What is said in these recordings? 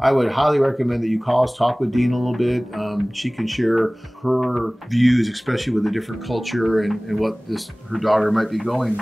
I would highly recommend that you call us, talk with Dina a little bit. Um, she can share her views, especially with a different culture and, and what this her daughter might be going.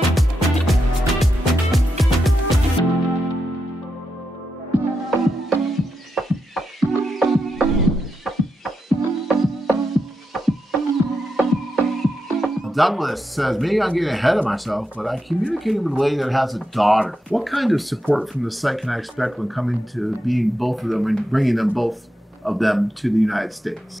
Douglas says, maybe I'm getting ahead of myself, but I'm communicating with a lady that has a daughter. What kind of support from the site can I expect when coming to being both of them and bringing them both of them to the United States?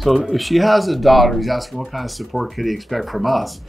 So if she has a daughter, he's asking what kind of support could he expect from us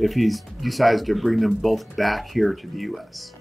if he decides to bring them both back here to the U.S.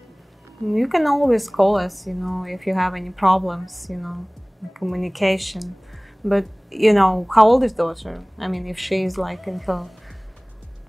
You can always call us, you know, if you have any problems, you know, communication. But, you know, how old is daughter? I mean, if she's like in her...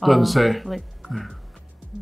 Doesn't uh, say. Like, yeah.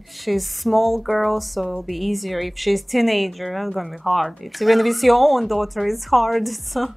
She's small girl, so it'll be easier. If she's teenager, that's gonna be hard. It's even if it's your own daughter, it's hard. So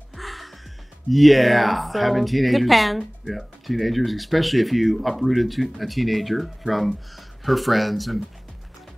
yeah, yeah so having teenagers. Depend. Yeah, teenagers, especially if you uprooted a teenager from her friends and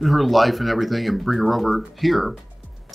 her life and everything and bring her over here,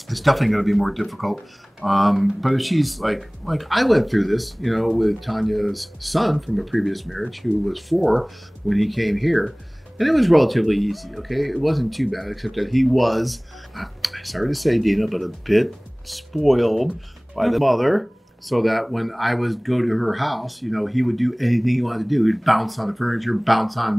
it's definitely going to be more difficult. Um, but if she's like, like I went through this, you know, with Tanya's son from a previous marriage who was four when he came here. And it was relatively easy, okay? It wasn't too bad, except that he was, uh, sorry to say, Dina, but a bit spoiled by the mother so that when I would go to her house, you know, he would do anything he wanted to do. He'd bounce on the furniture, bounce on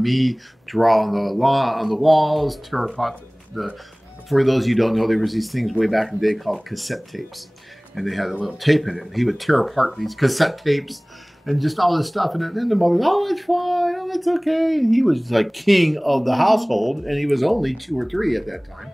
me, draw on the law on the walls, tear apart the, the. For those of you don't know, there was these things way back in the day called cassette tapes, and they had a little tape in it. And he would tear apart these cassette tapes and just all this stuff. And then the mother, oh, it's fine, oh, it's okay. And he was like king of the household, and he was only two or three at that time.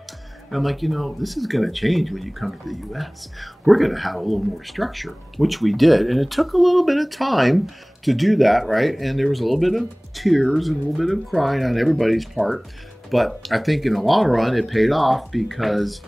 I'm like, you know, this is going to change when you come to the US. We're going to have a little more structure, which we did. And it took a little bit of time to do that, right? And there was a little bit of tears and a little bit of crying on everybody's part. But I think in the long run, it paid off because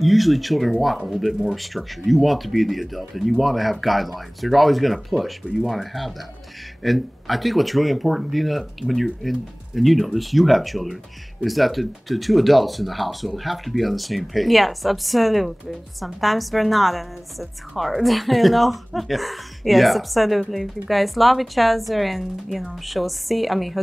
usually children want a little bit more structure. You want to be the adult and you want to have guidelines. They're always going to push, but you want to have that. And I think what's really important, Dina, when you're in, and you know this, you have children, is that the, the two adults in the household have to be on the same page. Yes, absolutely. Sometimes we're not, and it's, it's hard, you know? yeah. Yes, yeah. absolutely. If you guys love each other and, you know, she'll see, I mean, her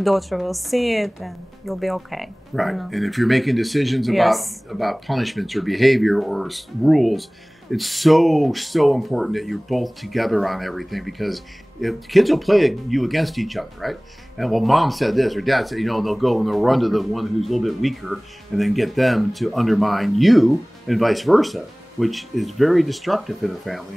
daughter will see it, and you'll be okay. Right. You know? And if you're making decisions about, yes. about punishments or behavior or rules, it's so so important that you're both together on everything because if kids will play you against each other, right? And well, mom said this or dad said, you know, and they'll go and they'll run to the one who's a little bit weaker and then get them to undermine you and vice versa, which is very destructive in a family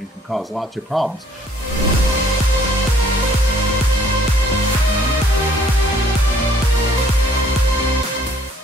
and can cause lots of problems.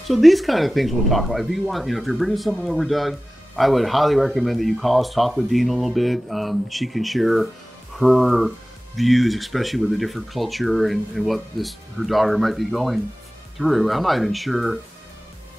So these kind of things we'll talk about. If you want, you know, if you're bringing someone over, Doug, I would highly recommend that you call us, talk with Dina a little bit. Um, she can share her views, especially with a different culture and, and what this her daughter might be going through. I'm not even sure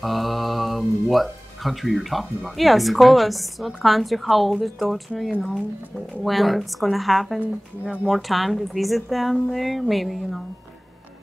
um, what country you're talking about. Yes, call us. What country, how old is daughter, you know, when right. it's going to happen. You have more time to visit them there, maybe, you know.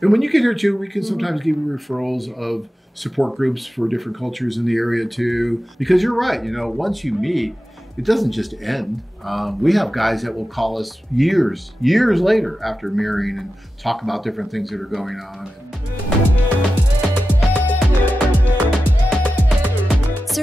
And when you get here too, we can sometimes give you referrals of support groups for different cultures in the area too. Because you're right, you know, once you meet, it doesn't just end. Um, we have guys that will call us years, years later after marrying and talk about different things that are going on.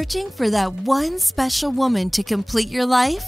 Searching for that one special woman to complete your life?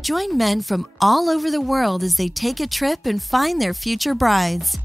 Join men from all over the world as they take a trip and find their future brides.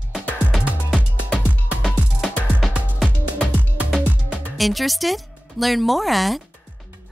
Interested? Learn more at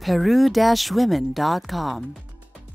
peru-women.com.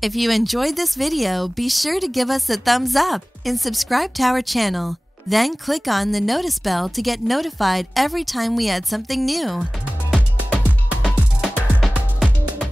If you enjoyed this video, be sure to give us a thumbs up and subscribe to our channel. Then click on the notice bell to get notified every time we add something new.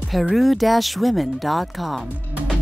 peru-women.com.